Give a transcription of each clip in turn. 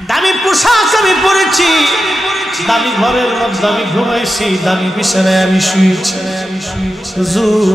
দামি পোশাক আমি পরেছি। দামি ঘরের মধ্যে আমি ঘুমাইছি দামি বিছানায় আমি শুয়েছি। হুজুর,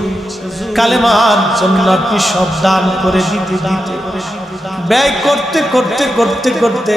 কালেমার জন্য আপনি সব দান করে দিতে দিতে। ব্যয় করতে করতে করতে করতে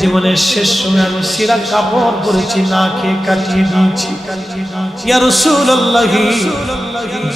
জীবনের শেষ সময় আমি সিরা কাপড় পরেছি, না খেয়ে কাটিয়ে দিয়েছি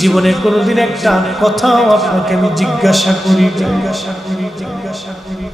জীবনে কোনোদিন একটা কথাও আপনাকে আমি জিজ্ঞাসা করি জিজ্ঞাসা করি জিজ্ঞাসা করি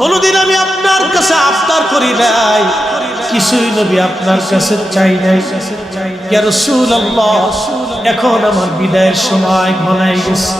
কোনোদিন আমি আপনার কাছে আবদার করি নাই। কিছুই নবী আপনার কাছে চাই নাই। এখন আমার বিদায়ের সময় ঘনাই গেছে।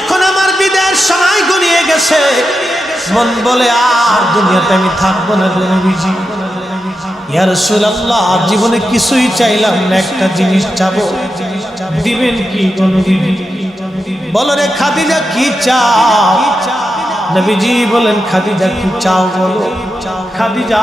এখন আমার বিদায়ের সময় গড়িয়ে গেছে। মন বলে আর দুনিয়াতে আমি থাকব না নবীজি। ইয়া রাসূলুল্লাহ, জীবনে কিছুই চাইলাম না, একটা জিনিস চাবো। দিবেন কি নবীজি বলো রে খাদিজা, কি চাও? নবীজি বলেন, খাদিজা, কি চাও বলো? খাদিজা,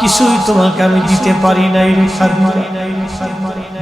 কিছুই তোমাকে আমি দিতে পারি নাই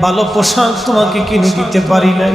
ভালো পোশাক তোমাকে কিনে দিতে পারি নাই।